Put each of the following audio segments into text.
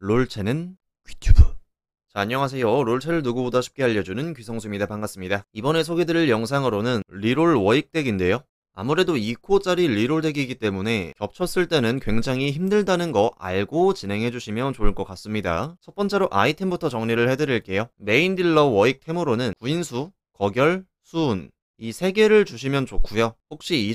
롤체는 귀튜브. 자, 안녕하세요. 롤체를 누구보다 쉽게 알려주는 귀성수입니다. 반갑습니다. 이번에 소개드릴 영상으로는 reroll 워윅 deck인데요. 아무래도 2코짜리 reroll deck이기 때문에 겹쳤을 때는 굉장히 힘들다는 거 알고 진행해주시면 좋을 것 같습니다. 첫 번째로 아이템부터 정리를 해드릴게요. 메인 딜러 워윅 템으로는 구인수, 거결, 수은, 이 세 개를 주시면 좋고요. 혹시 이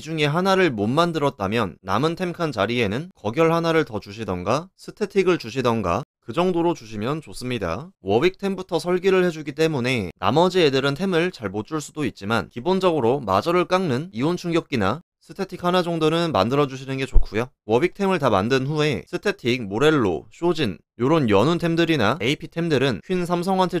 중에 하나를 못 만들었다면 남은 템칸 자리에는 거결 하나를 더 주시던가 스태틱을 주시던가 그 정도로 주시면 좋습니다. 워윅 템부터 설계를 해주기 때문에 나머지 애들은 템을 잘 못 줄 수도 있지만 기본적으로 마저를 깎는 이온 충격기나 스태틱 하나 정도는 만들어주시는 게 좋고요. 워윅템을 다 만든 후에 스태틱, 모렐로, 쇼진 요런 연운 템들이나 AP 템들은 퀸 삼성한테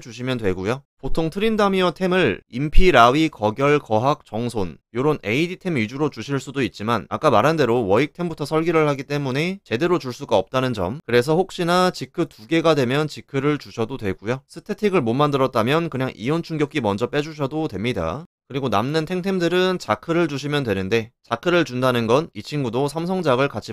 주시면 되고요. 보통 트린다미어 템을 인피, 라위, 거결, 거학, 정손 요런 AD 템 위주로 주실 수도 있지만 아까 말한 대로 워윅 템부터 설계를 하기 때문에 제대로 줄 수가 없다는 점 그래서 혹시나 지크 두 개가 되면 지크를 주셔도 되고요. 스태틱을 못 만들었다면 그냥 이온 충격기 먼저 빼주셔도 됩니다. 그리고 남는 탱템들은 자크를 주시면 되는데 자크를 준다는 건 이 친구도 삼성작을 같이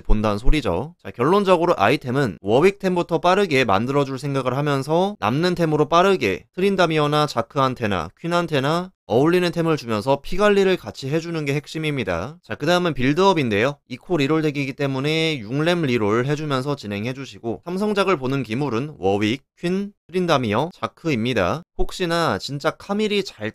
본다는 소리죠. 자 결론적으로 아이템은 워윅템부터 빠르게 만들어줄 생각을 하면서 남는 템으로 빠르게 트린다미어나 자크한테나 퀸한테나 어울리는 템을 주면서 피 관리를 같이 해주는 게 핵심입니다. 자, 그 다음은 build-up인데요. 이코 reroll deck이기 때문에 6렙 reroll 해주면서 진행해주시고 삼성작을 보는 기물은 워윅, 퀸, 트린다미어, 자크입니다. 혹시나 진짜 카밀이 잘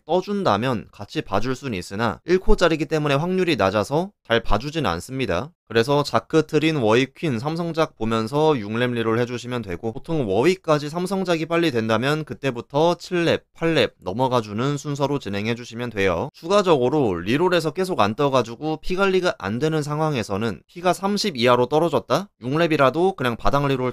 떠준다면 같이 봐줄 수는 있으나 1코짜리기 때문에 확률이 낮아서 잘 봐주진 않습니다. 그래서 자크 트린 워윅 퀸 삼성작 보면서 6렙 reroll 해주시면 되고 보통 워윅까지 삼성작이 빨리 된다면 그때부터 7렙, 8렙 넘어가주는 순서로 진행해주시면 돼요. 추가적으로 reroll에서 계속 안 떠가지고 피 관리가 안 되는 상황에서는 피가 30 이하로 떨어졌다? 6렙이라도 그냥 바닥 reroll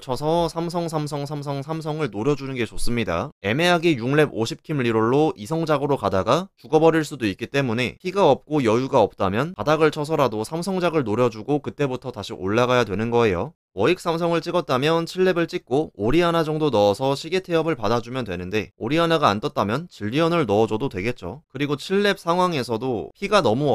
쳐서 삼성 삼성 삼성 삼성을 노려주는 게 좋습니다. 애매하게 6렙 50keep reroll로 이성작으로 가다가 죽어버릴 수도 있기 때문에 피가 없고 여유가 없다면 바닥을 쳐서라도 삼성작을 노려주고 그때부터 다시 올라가야 되는 거예요. 워윅 삼성을 찍었다면 7렙을 찍고 오리아나 정도 넣어서 시계 태엽을 받아주면 되는데 오리아나가 안 떴다면 질리언을 넣어줘도 되겠죠. 그리고 7렙 상황에서도 피가 너무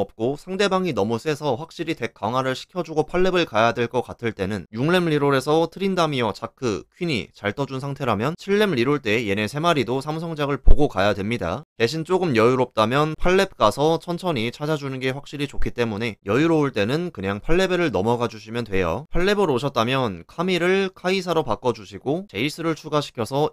없고 상대방이 너무 세서 확실히 deck 강화를 시켜주고 8렙을 가야 될 것 같을 때는 6렙 reroll에서 트린다미어, 자크, 퀸이 잘 떠준 상태라면 7렙 reroll 때 얘네 3마리도 삼성작을 보고 가야 됩니다. 대신 조금 여유롭다면 8렙 가서 천천히 찾아주는 게 확실히 좋기 때문에 여유로울 때는 그냥 8레벨을 넘어가 주시면 돼요. 8레벨 오셨다면 하면 카밀을 카이사로 바꿔주시고 제이스를 추가시켜서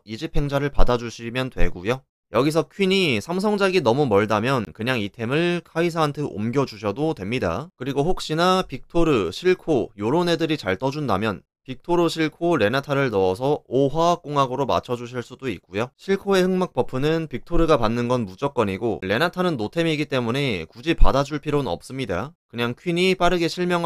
이집행자를 받아주시면 되고요. 여기서 퀸이 삼성작이 너무 멀다면 그냥 이 템을 카이사한테 옮겨주셔도 됩니다. 그리고 혹시나 빅토르, 실코 요런 애들이 잘 떠준다면 빅토르 실코 레나타를 넣어서 5화학 공학으로 맞춰주실 수도 있고요. 실코의 흑막 buff는 빅토르가 받는 건 무조건이고 레나타는 노템이기 때문에 굳이 받아줄 필요는 없습니다. 그냥 퀸이 빠르게 실명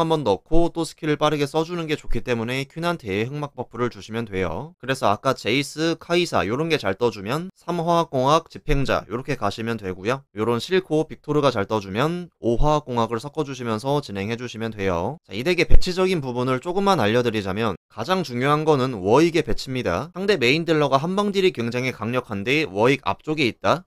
한번 넣고 또 스킬을 빠르게 써주는 게 좋기 때문에 퀸한테 흑막 buff를 주시면 돼요. 그래서 아까 제이스, 카이사 요런 게 잘 떠주면 3화학공학, 집행자 요렇게 가시면 되고요. 요런 실코, 빅토르가 잘 떠주면 5화학공학을 섞어주시면서 진행해주시면 돼요. 자, 이 덱의 배치적인 부분을 조금만 알려드리자면 가장 중요한 거는 워윅의 배치입니다. 상대 메인 딜러가 한방 딜이 굉장히 강력한데 워익 앞쪽에 있다?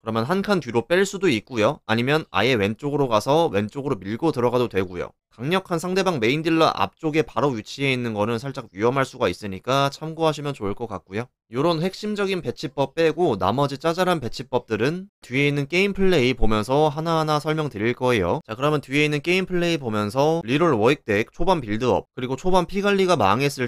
그러면 한 칸 뒤로 뺄 수도 있고요. 아니면 아예 왼쪽으로 가서 왼쪽으로 밀고 들어가도 되고요. 강력한 상대방 메인 딜러 앞쪽에 바로 위치해 있는 거는 살짝 위험할 수가 있으니까 참고하시면 좋을 것 같고요. 이런 핵심적인 배치법 빼고 나머지 짜잘한 배치법들은 뒤에 있는 게임 플레이 보면서 하나하나 설명드릴 거예요. 자 그러면 뒤에 있는 게임 플레이 보면서 reroll 워윅덱 초반 빌드업 그리고 초반 피관리가 망했을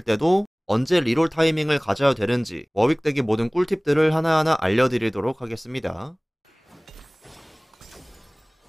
때도 언제 reroll 타이밍을 가져야 되는지 워윅덱의 모든 꿀팁들을 하나하나 알려드리도록 하겠습니다.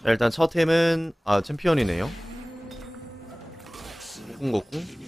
자, 일단 첫 템은 아 챔피언이네요. 곡궁 곡궁.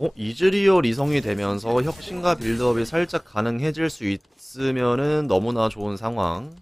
어 이즈리얼 이성이 되면서 혁신과 빌드업이 살짝 가능해질 수 있으면은 너무나 좋은 상황.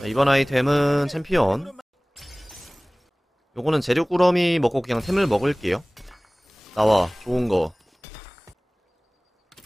자, 이번 아이템은 챔피언. 요거는 재료 꾸러미 먹고 그냥 템을 먹을게요. 나와 좋은 거.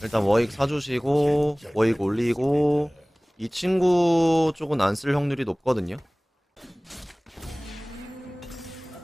일단 워익 사주시고 워익 올리고 이 친구 쪽은 안 쓸 확률이 높거든요.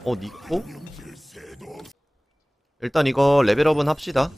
어, 니코? 일단 이거 레벨업은 합시다.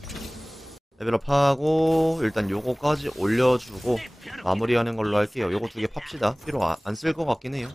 레벨업 하고 일단 요거까지 올려주고 마무리하는 걸로 할게요. 요거 두 개 팝시다. 필요 안 쓸 것 같긴 해요.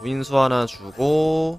구인수 하나 주고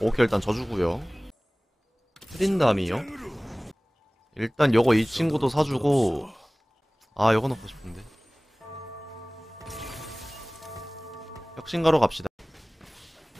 오케이 일단 져주고요 트린담이요? 일단 요거 이 친구도 사주고 아 요거 넣고 싶은데. 혁신가로 갑시다.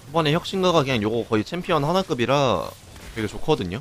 이번에 혁신가가 그냥 요거 거의 챔피언 하나급이라 되게 좋거든요.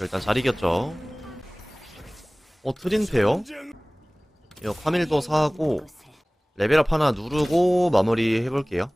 일단 잘 이겼죠. 어 트린 페어? 이거 카밀도 사고 레벨업 하나 누르고 마무리 해볼게요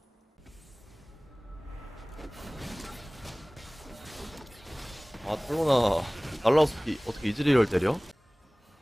아 털로나 날라우스피 어떻게 이즈리얼 때려?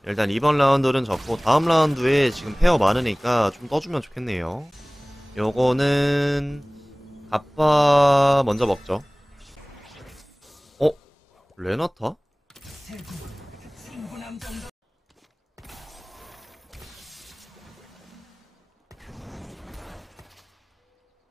일단 이번 라운드는 졌고 다음 라운드에 지금 페어 많으니까 좀 떠주면 좋겠네요 요거는 갑바 먼저 먹죠 어? 레나타?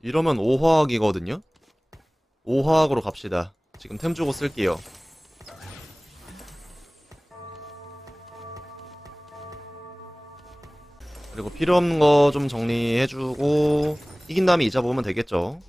이러면 5화학이거든요? 5화학으로 갑시다 지금 템 주고 쓸게요 그리고 필요 없는 거 좀 정리해주고 이긴 다음에 이자 보면 되겠죠?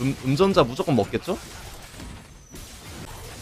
음, 음전자 무조건 먹겠죠?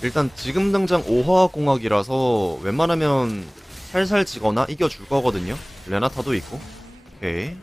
일단 지금 당장 5화학 공학이라서 웬만하면 살살 지거나 이겨줄 거거든요. 레나타도 있고. 오케이.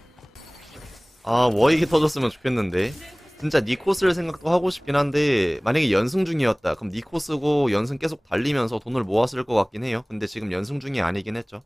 아 워익이 터졌으면 좋겠는데. 진짜 니코 쓸 생각도 하고 싶긴 한데 만약에 연승 중이었다. 그럼 니코 쓰고 연승 계속 달리면서 돈을 모았을 것 같긴 해요. 근데 지금 연승 중이 아니긴 했죠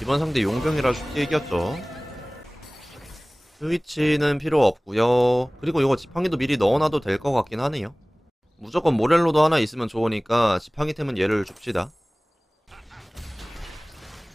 이번 상대 용병이라 쉽게 이겼죠. 스위치는 필요 없고요. 그리고 이거 지팡이도 미리 넣어놔도 될 것 같긴 하네요. 무조건 모렐로도 하나 있으면 좋으니까 지팡이 템은 얘를 줍시다.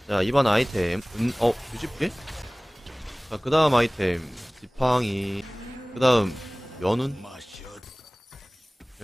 자 이번 아이템. 음, 어 뒤집게? 자, 그 다음 아이템, 지팡이, 그 다음, 연운?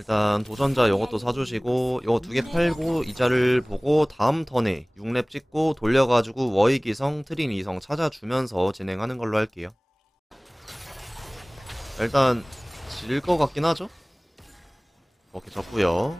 일단, 도전자 요것도 사주시고, 요거 두 개 팔고, 이자를 보고, 다음 턴에 6렙 찍고, 돌려가지고, 워익이성, 트린 이성 찾아주면서 진행하는 걸로 할게요. 일단, 질 것 같긴 하죠? 오케이, 졌구요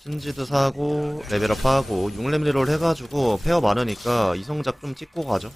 신지드 사고, level up 하고, 6렙 reroll 해가지고, pair 많으니까, 이성작 좀 찍고 가죠.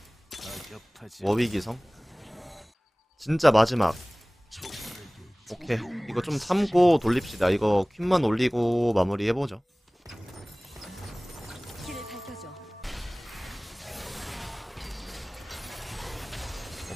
워윅 이성 진짜 마지막 오케이. 이거 좀 참고 돌립시다. 이거 퀸만 올리고 마무리 해보죠.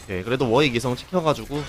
오케이. 그래도 워이 기성 찍혀가지고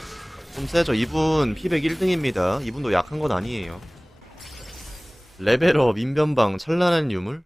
좀 세죠. 이분 피백 1등입니다. 이분도 약한 건 아니에요. 레벨업 인변방 찬란한 유물?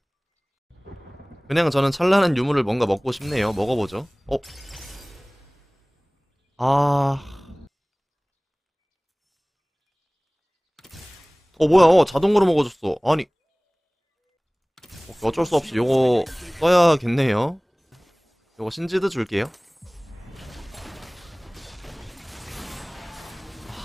그냥 저는 찬란한 유물을 뭔가 먹고 싶네요. 먹어보죠. 어? 아... 어 뭐야 어 자동으로 먹어줬어. 아니. 어쩔 수 없이 요거 써야겠네요. 요거 신지드 줄게요.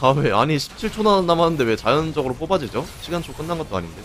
아 왜 아니 17초 남았는데 왜 자연적으로 뽑아지죠? 시간초 끝난 것도 아닌데.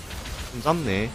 좀 짧네.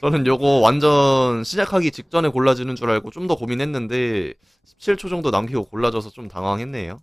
저는 요거 완전 시작하기 직전에 골라지는 줄 알고 좀 더 고민했는데 17초 정도 남기고 골라져서 좀 당황했네요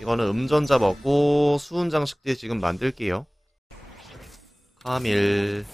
이거는 음전자 먹고 수은 장식대 지금 만들게요. 카밀.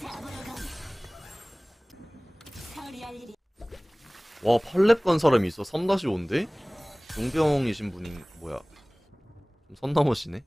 와 팔렙 건 사람이 있어. 3-5인데? 용병이신 분이 뭐야. 좀 선 넘으시네.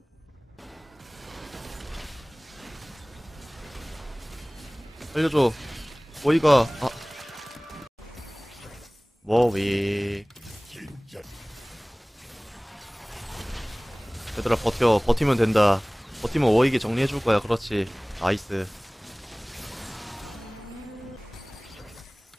알려줘. 워이가 아. 워위 얘들아 버텨. 버티면 된다. 버티면 워윅이 정리해줄 거야. 그렇지. 나이스.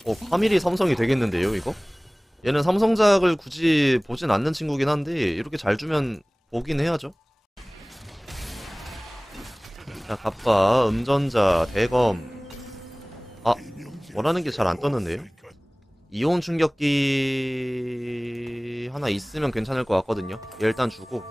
어 카밀이 삼성이 되겠는데요 이거? 얘는 삼성작을 굳이 보진 않는 친구긴 한데 이렇게 잘 주면 보긴 해야죠. 자 갑바 음전자 대검. 아 원하는 게 잘 안 떴는데요? 이온 충격기 하나 있으면 괜찮을 것 같거든요. 얘 일단 주고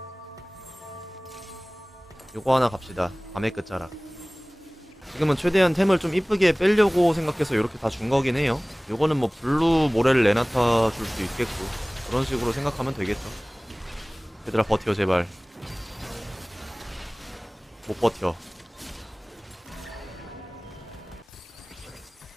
요거 하나 갑시다. 밤의 끝자락. 지금은 최대한 템을 좀 이쁘게 빼려고 생각해서 이렇게 다 준 거긴 해요. 요거는 뭐 블루 모렐로 레나타 줄 수 있겠고 그런 식으로 생각하면 되겠죠. 얘들아 버텨 제발. 못 버텨.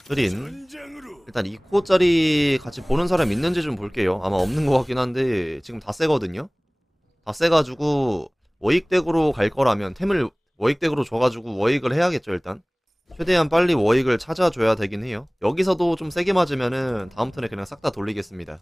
트린 일단 2코짜리 같이 보는 사람 있는지 좀 볼게요. 아마 없는 것 같긴 한데 지금 다 세거든요? 다 세가지고 워윅덱으로 갈 거라면 템을 워윅덱으로 줘가지고 워윅을 해야겠죠 일단. 최대한 빨리 워윅을 찾아줘야 되긴 해요. 여기서도 좀 세게 맞으면은 다음 턴에 그냥 싹 다 돌리겠습니다.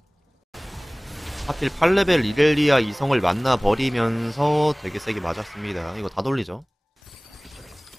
하필 8레벨 이렐리아 이성을 만나버리면서 되게 세게 맞았습니다. 이거 다 돌리죠.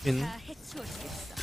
퀸다 해치워주겠어.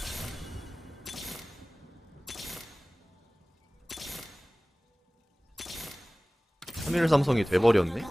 3일 삼성이 돼버렸네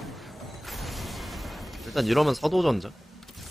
일단 이러면 사도전자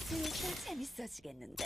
슬슬 재밌어지겠는데.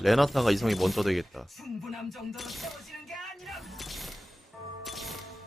레나타가 이성이 먼저 되겠다 충분함 정도로 채워지는 게 아니라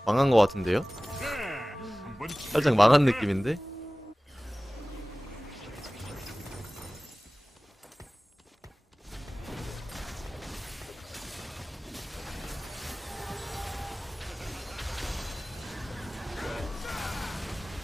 망한 것 같은데요? 살짝 망한 느낌인데?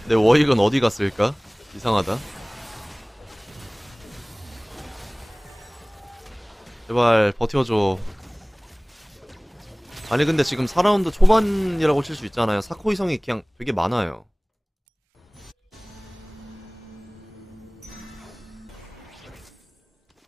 내 워익은 어디 갔을까? 이상하다. 제발 버텨줘. 아니 근데 지금 4라운드 초반이라고 칠 수 있잖아요. 사코 이성이 그냥 되게 많아요.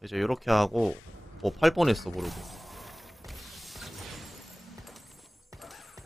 이제 이렇게 하고 어, 팔 뻔했어 모르고.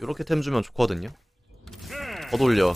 이렇게 템 주면 좋거든요. 더 돌려.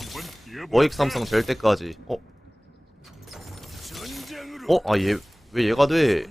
워익 삼성 될 때까지. 어? 어? 아 얘 왜 얘가 돼?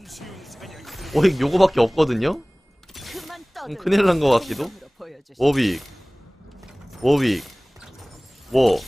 워익 요거밖에 없거든요. 떠들. 큰일 난 것 같기도. 워빅 워빅 워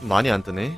많이 안 뜨네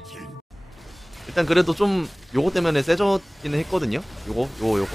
일단 그래도 좀 요거 때문에 세졌기는 했거든요 요거 요거 요거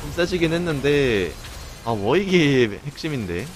좀 세지긴 했는데 아 워익이 핵심인데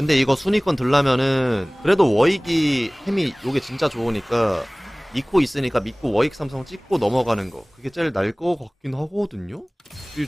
근데 이거 순위권 들라면은 그래도 워익이 햄이 요게 진짜 좋으니까 믿고 있으니까 믿고 워익 삼성 찍고 넘어가는 거. 그게 제일 날 거 같긴 하거든요? 주의.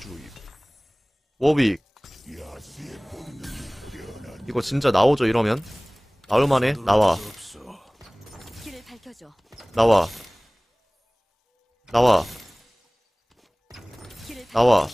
워빅 이거 진짜 나오죠 이러면? 나올만해? 나와. 나와. 나와. 나와.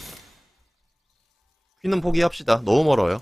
휘는 포기합시다. 너무 멀어요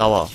나와.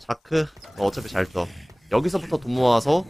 자크 어, 어차피 잘떠. 여기서부터 돈 모아서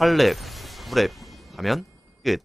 8렙 9렙 가면 끝.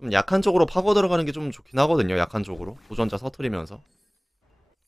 좀 약한 쪽으로 파고 들어가는 게 좀 좋긴 하거든요 약한 쪽으로. 도전자 서투리면서.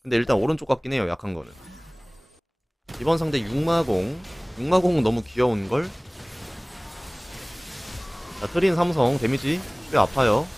근데 일단 오른쪽 같긴 해요 약한 거는. 이번 상대 6마공. 6마공은 너무 귀여운걸. 자, 트린 삼성. 데미지 꽤 아파요.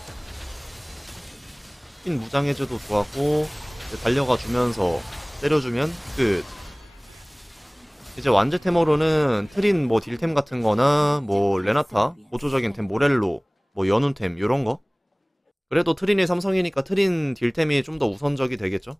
퀸 무장해제도 좋았고 달려가 주면서 때려주면 끝. 이제 완제템으로는 트린 뭐 딜템 같은 거나 뭐 레나타, 보조적인 템 모렐로, 뭐 연운템 요런 거. 그래도 트린이 삼성이니까 트린 딜템이 좀 더 우선적이 되겠죠?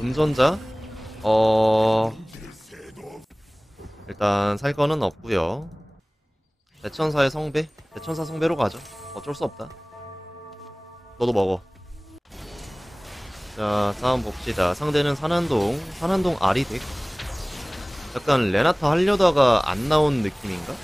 음전자? 어... 일단 살 거는 없고요 대천사의 성배? 대천사 성배로 가죠. 어쩔 수 없다. 너도 먹어. 자, 싸움 봅시다. 상대는 산한동, 산한동 아리덱. 약간 레나타 하려다가 안 나온 느낌인가?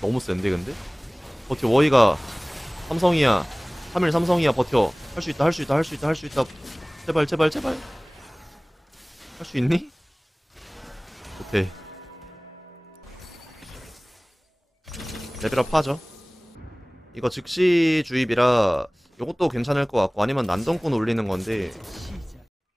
너무 센데, 근데? 버텨, 워이가 삼성이야. 3일 삼성이야, 버텨. 할 수 있다, 할 수 있다, 할 수 있다, 할 수 있다. 제발, 제발, 제발. 할 수 있니? 못해. level up 하죠. 이거 즉시 주입이라 이것도 괜찮을 것 같고 아니면 난동꾼 올리는 건데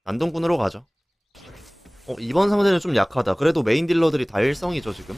난동꾼으로 가죠. 어, 이번 상대는 좀 약하다. 그래도 메인 딜러들이 다 일성이죠 지금.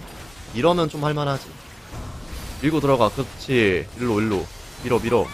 이러면 좀 할만하지. 밀고 들어가. 그렇지. 일로 일로. 밀어 밀어.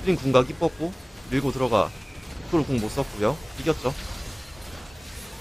트린 궁각 이뻤고 밀고 들어가. 빅토르 궁못 썼고요. 이겼죠.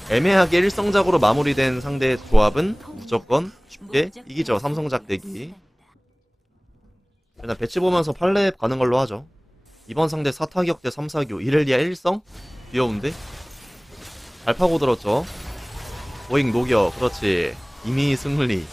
애매하게 일성작으로 마무리된 상대 조합은 무조건 쉽게 이기죠. 삼성작 대기. 일단 배치 보면서 팔렙 가는 걸로 하죠. 이번 상대 사타격 대 3사교 이렐리아 1성? 귀여운데? 잘 파고 들었죠. 오잉 녹여 그렇지. 이미 승리.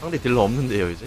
상대 딜러 없는데요 이제.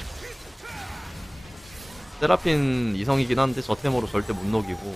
세라핀 이성이긴 한데 저 템으로 절대 못 녹이고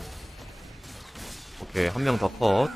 오케이 한 명 더 컷.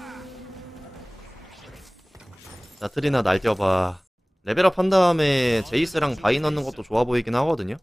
자 트린아 날뛰어봐. level up 한 다음에 제이스랑 바이 넣는 것도 좋아 보이긴 하거든요.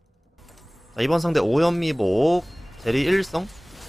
자 이번 상대 오연미복 제리 1성?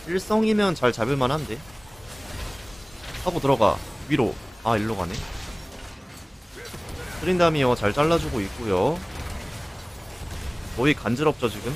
1성이면 잘 잡을만 한데. 하고 들어가. 위로. 아 일로 가네. 트린다미어 잘 잘라주고 있고요. 거의 간지럽죠 지금?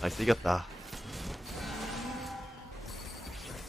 나이스 이겼다.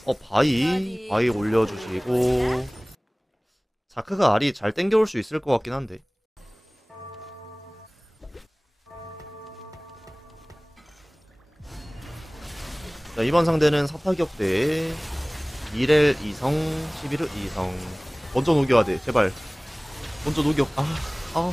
어 바이 바이 올려주시고. 자크가 알리 잘 땡겨올 수 있을 것 같긴 한데 자 이번 상대는 4타격대. 1엘 2성 11을 2성. 먼저 녹여야 돼 제발. 먼저 녹여. 아 아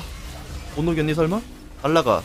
못 녹였니 설마? 달라가.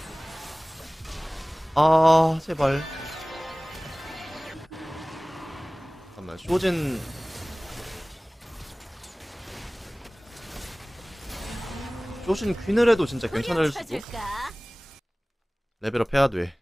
아 제발. 잠깐만 쇼진 쇼진 퀸을 해도 진짜 괜찮을 수도? 레벨업 해야 돼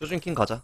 쇼진킹 가자.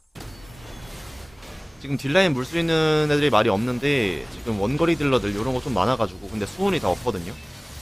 지금 딜라인 물 수 있는 애들이 많이 없는데 지금 원거리 딜러들 이런 거 좀 많아가지고 근데 수은이 다 없거든요.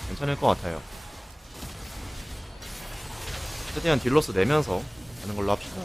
괜찮을 것 같아요. 최대한 딜loss 내면서 가는 걸로 합시다.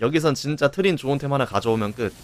여기선 진짜 트린 좋은 템 하나 가져오면 끝.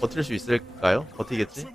버틸 수 있을까요? 버티겠지?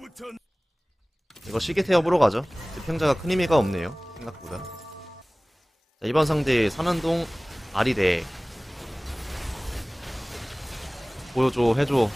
이거 시계 태엽으로 가죠. 평자가 큰 의미가 없네요. 생각보다. 자, 이번 상대 산안동 아리대. 보여줘 해줘.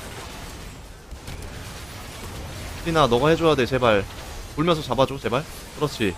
트리나 너가 해줘야 돼 제발. 울면서 잡아줘 제발. 그렇지.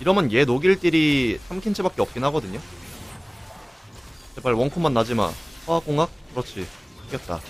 이러면 얘 녹일 딜이 3킨치밖에 없긴 하거든요. 제발 원콤만 나지마. 화학공학? 그렇지. 이겼다.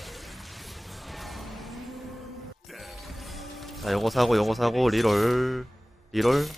자 요거 사고 요거 사고 reroll. reroll.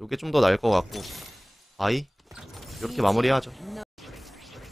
요게 좀 더 나을 것 같고. 아이 이렇게 마무리하죠.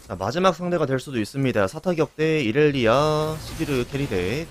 자 마지막 상대가 될 수도 있습니다. 사타격대 이렐리아 시비르 carry 대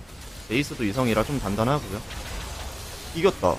베이스도 이성이라 좀 단단하고요. 이겼다.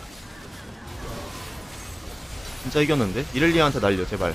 진짜 이겼는데? 이렐리아한테 날려 제발.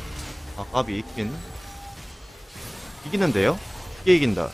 아 까비 퀸 이기는데요? 이게 이긴다.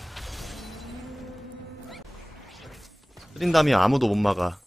트린다미 아무도 못 막아.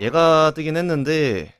얘가 뜨긴 했는데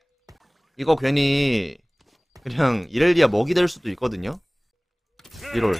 이거 괜히 그냥 이렐리아 먹이 될 수도 있거든요. 리롤.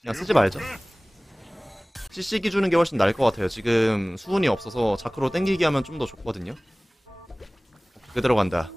그냥 쓰지 말자. CC기 주는 게 훨씬 나을 것 같아요. 지금 수운이 없어서 자크로 땡기기 하면 좀 더 좋거든요. 그 들어간다.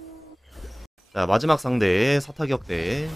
자 마지막 상대 사타격대.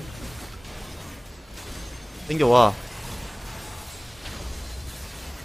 땡겨와.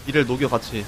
이를 녹여 같이.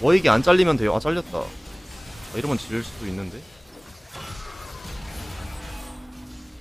워익이 안 잘리면 돼요. 아 잘렸다. 아, 이러면 질 수도 있는데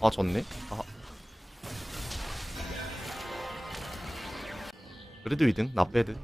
아 졌네? 아. 그래도 2등 나빼드